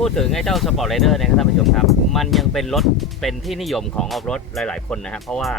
พูดถึงไอ้เจ้าสปอร์ตไรเดอร์เนี่ยครับท่านผู้ชมครับ มันยังเป็นรถเป็นที่นิยมของออฟรถหลาย ๆ คนนะครับเพราะว่า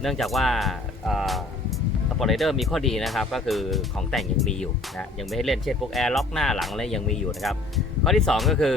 เนื่องจากว่าสปอร์ตไรเดอร์มีข้อดีนะครับ ก็คือของแต่งยังมีอยู่นะยังไม่ให้เล่นเช่นพวกแอร์ล็อกหน้าหลังอะไรยังมีอยู่นะครับ ข้อที่ 2 ก็คือ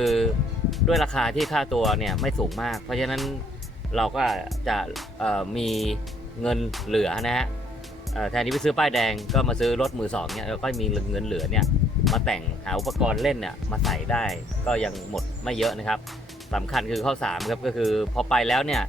ด้วยราคาที่ค่าตัวเนี่ยไม่สูงมาก เพราะฉะนั้นเราก็จะมีเงินเหลือนะฮะแทนที่ไปซื้อป้ายแดงก็มาซื้อรถมือสองเนี่ยเราก็มีเงินเหลือเนี่ย มาแต่งหาอุปกรณ์เล่นเนี่ยมาใส่ได้ก็ยังหมดไม่เยอะนะครับสำคัญคือข้อ3ครับก็คือพอไปแล้วเนี่ย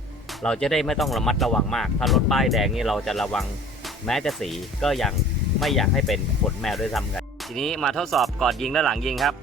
เราจะได้ไม่ต้องระมัดระวังมาก ถ้ารถป้ายแดงนี่เราจะระวังแม้จะสีก็ยังไม่อยากให้เป็นขนแมวด้วยซ้ำกัน ทีนี้มาทดสอบก่อนยิงและหลังยิงครับ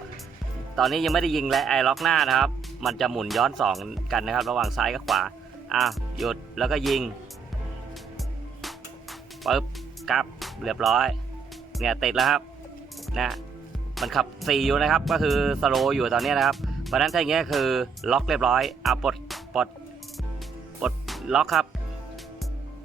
ตอนนี้ยังไม่ได้ยิงและไอล็อกหน้านะครับ มันจะหมุนย้อนสองกันนะครับ ระหว่างซ้ายกับขวาอะหยุดแล้วก็ยิงปึ๊บกลับเรียบร้อย เนี่ยติดแล้วครับนะ มันขับ4อยู่นะครับ ก็คือสโลอยู่ตอนนี้นะครับเพราะนั้นถ้าอย่างเงี้ยคือล็อกเรียบร้อยเอาปลดปลดปลดล็อกครับ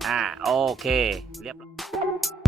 อ่าโอเค เรียบร้อย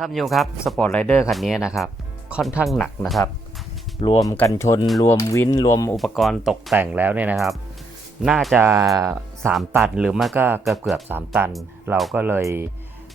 ท่านผู้ชมครับสปอร์ตไรเดอร์คันนี้นะครับค่อนข้างหนักนะครับ รวมกันชนรวมวินรวมอุปกรณ์ตกแต่งแล้วเนี่ยนะครับ น่าจะ 3 ตันหรือไม่ก็เกือบเกือบ3ตัน เราก็เลย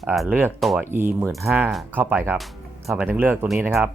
เเลือกตัว e 1 5 0 0เข้าไปครับทำไมถึงเลือกตัวนี้นะครับ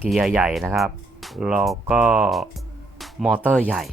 เกียร์ใหญ่นะครับแล้วก็มอเตอร์ใหญ่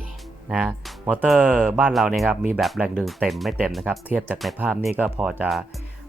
นะมอเตอร์บ้านเราเนี่ยครับมีแบบแรงดึงเต็มไม่เต็มนะครับ เทียบจากในภาพนี่ก็พอจะ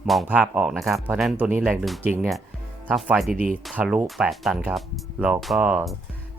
มองภาพออกนะครับ เพราะฉะนั้นตัวนี้แรงดึงจริงเนี่ยถ้าไฟดีๆ ทะลุ 8 ตันครับแล้วก็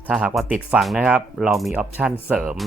ถ้าหากว่าติดฝั่งนะครับ เรามีออปชันเสริม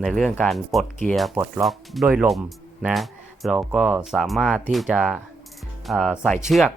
ในเรื่องการปลดเกียร์ปลดล็อกด้วยลมนะเราก็สามารถที่จะใส่เชือก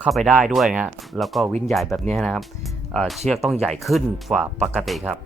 เข้าไปได้ด้วยนะแล้วก็วินใหญ่แบบนี้นะครับเชือกต้องใหญ่ขึ้นกว่าปกติครับ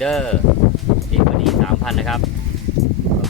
เดอร์ดีกว่าดี3,000นะครับ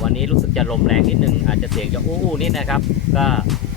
วันนี้รู้สึกจะลมแรงนิดนึง อาจจะเสียงจะอู้ๆนิดนะครับ ก็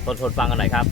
ทนทนฟังกันหน่อยครับ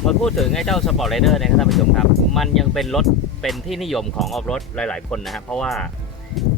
เมื่อพูดถึงไอ้เจ้าสปอร์ตไรเดอร์นะครับท่านผู้ชมครับ มันยังเป็นรถเป็นที่นิยมของออฟรถหลาย ๆ คนนะครับเพราะว่า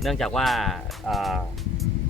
เนื่องจากว่า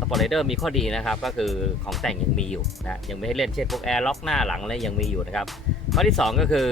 สปอร์ตไรเดอร์มีข้อดีนะครับ ก็คือของแต่งยังมีอยู่นะยังไม่ให้เล่นเช่นพวกแอร์ล็อกหน้าหลังอะไรยังมีอยู่นะครับ ข้อที่ 2 ก็คือ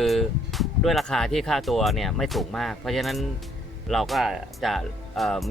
ด้วยราคาที่ค่าตัวเนี่ยไม่สูงมาก เพราะฉะนั้น เราก็จะ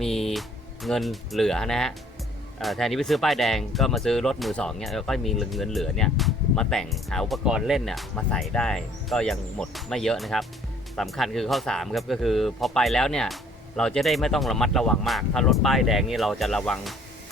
มีเงินเหลือนะฮะแทนที่ไปซื้อป้ายแดงก็มาซื้อรถมือสองเนี่ยเราก็มีเงินเหลือเนี่ยมาแต่งหาอุปกรณ์เล่นเนี่ยมาใส่ได้ก็ยังหมดไม่เยอะนะครับสำคัญคือข้อ3ครับก็คือพอไปแล้วเนี่ยเราจะได้ไม่ต้องระมัดระวังมาก ถ้ารถป้ายแดงนี่เราจะระวัง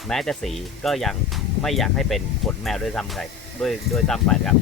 แม้จะสีก็ยังไม่อยากให้เป็นขนแมวด้วยซ้ำไปด้วยด้วยซ้ำไปครับ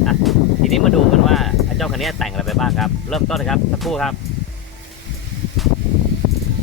ทีนี้มาดูกันว่าเจ้าคันนี้แต่งอะไรไปบ้างครับ เริ่มต้นนะครับสักครู่ครับ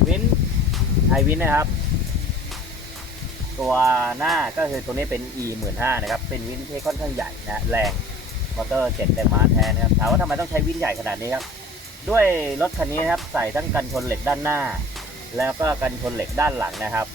วินไอวินนะครับ ตัวหน้าก็คือตัวนี้เป็น e 1 5 0 0นะครับ เป็นวินที่ค่อนข้างใหญ่นะ แรงมอเตอร์7แรงม้าแท้นะครับ ถามว่าทำไมต้องใช้วินใหญ่ขนาดนี้ครับ ด้วยรถคันนี้นะครับ ใส่ทั้งกันชนเหล็กด้านหน้า แล้วก็กันชนเหล็กด้านหลังนะครับ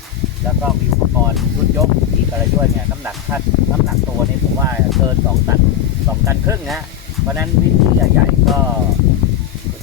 แล้วก็มีอุปกรณ์รุ่นยกอีกอะไรด้วยเนี่ยน้ำหนักท่านน้ำหนักตัวนี่ผมว่าเกิน2ตัน2ตันครึ่งนะเพราะนั้นวิธีใหญ่ๆก็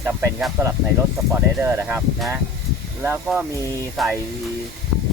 จำเป็นครับสำหรับในรถสปอร์ตไรเดอร์นะครับนะ แล้วก็มีใส่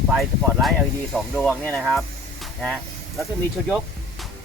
ไฟสปอร์ตไลท์ LED 2 ดวงเนี่ยนะครับนะแล้วก็มีชุดยก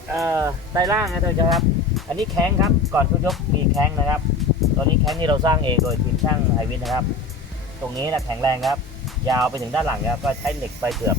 เอ่อใต้ล่างนะท่านผู้ชมครับ อันนี้แข้งครับก่อนชุดยกมีแข้งนะครับตัวนี้แข้งที่เราสร้างเองโดยทีมช่างไฮวินนะครับ ตรงนี้นะแข็งแรงครับ ยาวไปถึงด้านหลังครับก็ใช้เหล็กไปเกือบ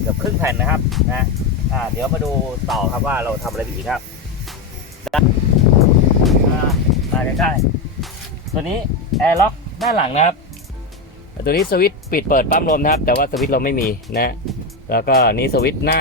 เกือบครึ่งแผ่นนะครับนะอ่าเดี๋ยวมาดูต่อครับว่าเราทำอะไรอีกครับมาใกล้ๆตัวนี้แอร์ล็อกด้านหลังนะครับ ตัวนี้สวิตช์ปิดเปิดปั๊มลมนะครับ แต่ว่าสวิตช์เราไม่มีนะแล้วก็นี้สวิตช์หน้า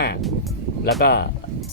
แล้วก็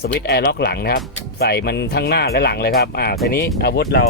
สวิตช์แอร์ล็อกหลังนะครับ ใส่มันทั้งหน้าและหลังเลยครับอ่าทีนี้อาวุธเรา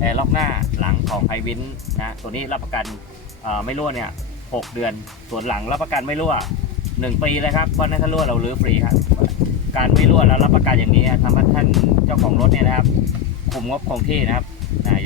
แอร์ล็อกหน้าหลังของไฮวินนะตัวนี้รับประกันไม่รั่วเนี่ยหกเดือน ส่วนหลังรับประกันไม่รั่วหนึ่งปีเลยครับเพราะฉะนั้นถ้ารั่วเราลื้อฟรีครับ การไม่รั่วแล้วรับประกันอย่างนี้ทำให้ท่านเจ้าของรถเนี่ยนะครับ คุมงบคงที่นะครับ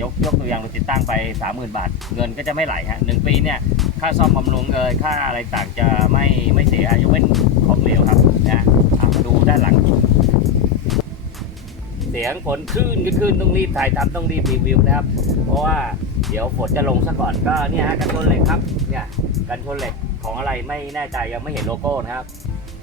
ยกยกตัวอย่างเราติดตั้งไป 30,000 บาท เงินก็จะไม่ไหลฮะหนึ่งปีเนี่ยค่าซ่อมบำรุงเอยค่าอะไรต่างจะไม่ไม่เสียยกเว้นของเหลวครับนะมาดูด้านหลัง เสียงฝนคลื่นก็คลื่นต้องรีบถ่ายทำต้องรีบรีวิวนะครับ เพราะว่าเดี๋ยวฝนจะลงซะก่อนก็เนี่ยฮะกันชนเหล็กครับเนี่ยกันชนเหล็กของอะไรไม่แน่ใจยังไม่เห็นโลโก้นะครับ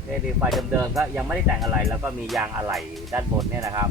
เดไฟเดิมๆก็ยังไม่ได้แต่งอะไร แล้วก็มียางอะไหล่ด้านบนเนี่ยนะครับ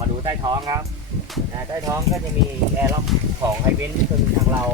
มาดูใต้ท้องครับ ใต้ท้องก็จะมีแอร์ล็อกของไฮวินซึ่งทางเรา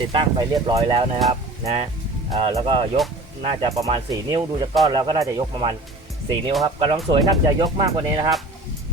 ติดตั้งไปเรียบร้อยแล้วนะครับนะแล้วก็ยกน่าจะประมาณ 4 นิ้วดูจากก้อนแล้วก็น่าจะยกประมาณ 4 นิ้วครับกำลังสวยครับจะยกมากกว่านี้นะครับ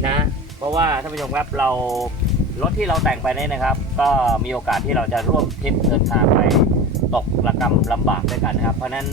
นะเพราะว่าท่านผู้ชมครับเรารถที่เราแต่งไปเนี่นะครับ ก็มีโอกาสที่เราจะร่วมทริปเดินทางไปตกระกรรมลำบากด้วยกันนะครับ เพราะฉะนั้น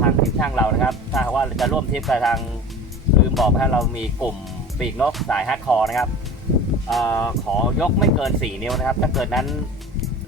ทางทีมช่างเรานะครับ ถ้าว่าจะร่วมทริปกับทางลืมบอกไปว่าเรามีกลุ่มปีกนกสายฮาร์ดคอร์นะครับ อขอยกไม่เกิน 4 นิ้วนะครับ ถ้าเกิดนั้น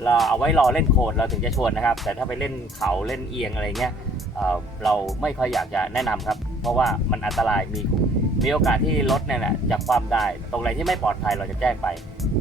เราเอาไว้รอเล่นโคลนเราถึงจะชวนนะครับ แต่ถ้าไปเล่นเขาเล่นเอียงอะไรเงี้ยเเราไม่ค่อยอยากจะแนะนำครับ เพราะว่ามันอันตรายมีมีโอกาสที่รถเนี่ยแหละจะคว่ำได้ ตรงไหนที่ไม่ปลอดภัยเราจะแจ้งไป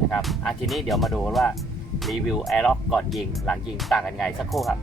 นะครับอาทีนี้เดี๋ยวมาดูว่ารีวิวแอร์ล็อกก่อนยิงหลังยิงต่างกันไงสักครู่ครับ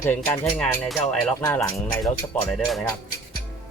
มาถึงการใช้งานในเจ้าไอล็อกหน้าหลังในรถสปอร์ตไรเดอร์นะครับ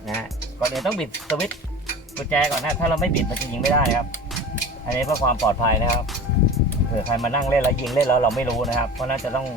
นะฮะก่อนอื่นต้องบิดสวิตช์กุญแจก่อนนะถ้าเราไม่บิดมันจะยิงไม่ได้ครับ อันนี้เพื่อความปลอดภัยนะครับเผื่อใครมานั่งเล่นแล้วยิงเล่นแล้วเราไม่รู้นะครับ เพราะน่าจะต้อง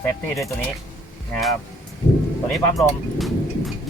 เซฟตี้ด้วยตัวนี้นะครับ ตัวนี้ปั๊มลม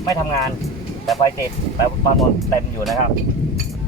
ไม่ทำงานแต่ไฟติดแต่ปั๊มลมเต็มอยู่นะครับ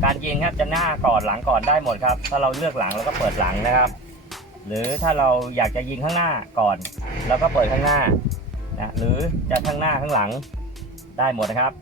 การยิงครับจะหน้าก่อนหลังก่อนได้หมดครับ ถ้าเราเลือกหลังแล้วก็เปิดหลังนะครับ หรือถ้าเราอยากจะยิงข้างหน้าก่อนแล้วก็เปิดข้างหน้านะหรือจะข้างหน้าข้างหลังได้หมดนะครับ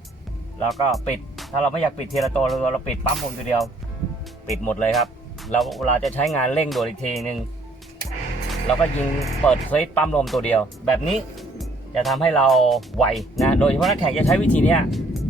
แล้วก็ปิดถ้าเราไม่อยากปิดทีละตัวเราเราปิดปั๊มลมตัวเดียว ปิดหมดเลยครับ เราเวลาจะใช้งานเร่งโดดอีกทีหนึ่งเราก็ยิงเปิดสวิตช์ปั๊มลมตัวเดียว แบบนี้จะทำให้เราไวนะโดยเฉพาะนักแข่งจะใช้วิธีนี้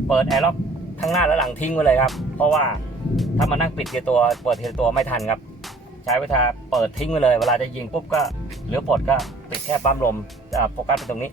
เปิดแอร์ล็อกทั้งหน้าและหลังทิ้งไว้เลยครับ เพราะว่าถ้ามานั่งปิดทีละตัวเปิดทีละตัวไม่ทันครับ ใช้เวลาเปิดทิ้งไว้เลย เวลาจะยิงปุ๊บก็เหลือปลดก็ปิดแค่ปั๊มลมโฟกัสไปตรงนี้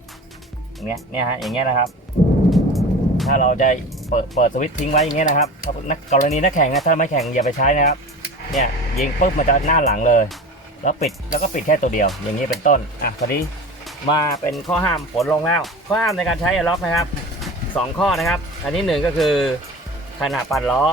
อย่างเงี้ยเนี่ยฮะอย่างเงี้ยนะครับ ถ้าเราจะเปิดเปิดสวิตช์ทิ้งไว้อย่างเงี้ยนะครับถ้านักกรณีนักแข่งนะถ้าไม่แข่งอย่าไปใช้นะครับเนี่ยยิงปุ๊บมันจะหน้าหลังเลย แล้วปิดแล้วก็ปิดแค่ตัวเดียว อย่างนี้เป็นต้นอะคราวนี้มาเป็นข้อห้ามผลลงแล้วข้อห้ามในการใช้ล็อกนะครับสองข้อนะครับ อันที่หนึ่งก็คือขณะปั่นล้อ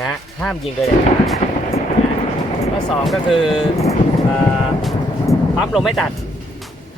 นะห้ามยิงโดยเด็ดขาด นะข้อสองก็คือปั๊มลมไม่ตัด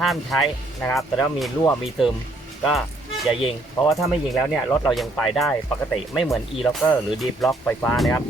ห้ามใช้นะครับ แต่ถ้ามีรั่วมีซึมก็อย่ายิง เพราะว่าถ้าไม่ยิงแล้วเนี่ยรถเรายังไปได้ปกติไม่เหมือน e-locker หรือ deep lock ไฟฟ้านะครับ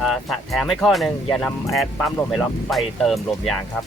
อ่าแถมให้ข้อหนึ่งอย่านำแอดปั๊มลมไอล็อกไปเติมลมยางครับ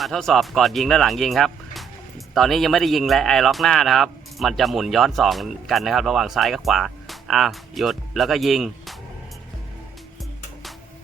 มาทดสอบก่อนยิงและหลังยิงครับ ตอนนี้ยังไม่ได้ยิงและไอล็อกหน้านะครับ มันจะหมุนย้อนสองกันนะครับ ระหว่างซ้ายกับขวาอะหยุดแล้วก็ยิง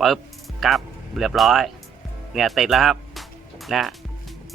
ปึ๊บกลับ เรียบร้อย เนี่ยติดแล้วครับนะ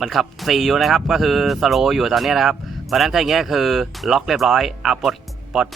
มันขับ 4 อยู่นะครับ ก็คือสโลอยู่ตอนนี้นะครับเพราะนั้นถ้าอย่างเงี้ยคือล็อกเรียบร้อยเอะปลดปลด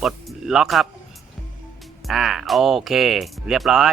ปลดล็อกครับ อ่าโอเค เรียบร้อย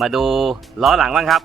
มาดูล้อหลังบ้างครับ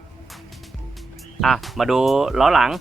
อะมาดูล้อหลัง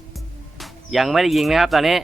ยังไม่ได้ยิงนะครับตอนนี้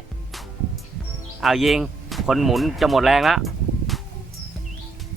เอายิงคนหมุนจะหมดแรงแล้ว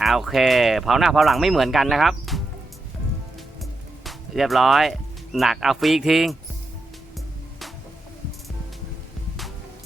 อ่าโอเคเผาหน้าเผาหลังไม่เหมือนกันนะครับ เรียบร้อย หนักเอาฟรีอีกที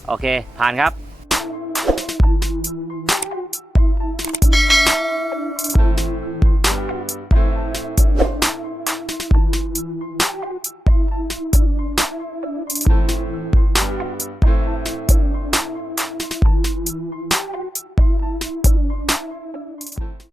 โอเค ผ่านครับ